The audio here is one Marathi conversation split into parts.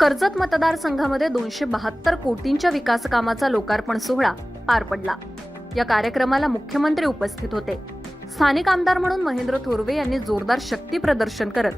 कर्जत मतदारसंघामध्ये दोनशे बहात्तर कोटींच्या विकास कामाचा लोकार्पण सोहळा पार पडला. या कार्यक्रमाला मुख्यमंत्री उपस्थित होते. स्थानिक आमदार म्हणून महेंद्र थोरवे यांनी जोरदार शक्ती प्रदर्शन करत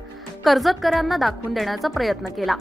कर्जतकरांना दाखवून देण्याचा प्रयत्न केला.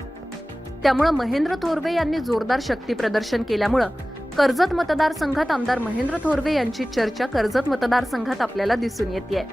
त्यामुळे महेंद्र थोरवे यांनी जोरदार शक्ती प्रदर्शन केल्यामुळं कर्जत मतदारसंघात आमदार महेंद्र थोरवे यांची चर्चा कर्जत मतदारसंघात आपल्याला दिसून येते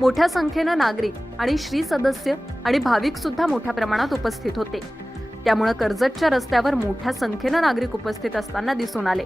मोठ्या संख्येनं नागरिक आणि श्री सदस्य आणि भाविक सुद्धा मोठ्या प्रमाणात उपस्थित होते. त्यामुळे कर्जतच्या रस्त्यावर मोठ्या संख्येनं नागरिक उपस्थित असताना दिसून आले.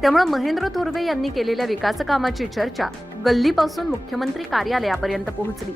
त्यामुळे महेंद्र थोरवे यांनी केलेल्या विकास कामाची चर्चा गल्लीपासून मुख्यमंत्री कार्यालयापर्यंत पोहोचली.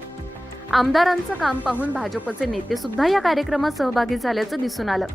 आमदारांचं काम पाहून भाजपचे नेते सुद्धा या कार्यक्रमात सहभागी झाल्याचं दिसून आलं.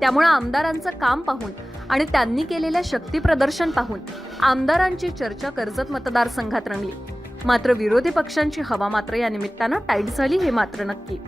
त्यामुळे आमदारांचं काम पाहून आणि त्यांनी केलेल्या शक्ती प्रदर्शन पाहून आमदारांची चर्चा कर्जत मतदारसंघात रंगली. मात्र विरोधी पक्षांची हवा मात्र या निमित्तानं टाईट झाली हे मात्र नक्की.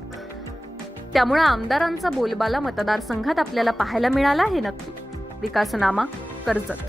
त्यामुळे आमदारांचा बोलबाला मतदारसंघात आपल्याला पाहायला मिळाला हे नक्की. विकासनामा कर्जत.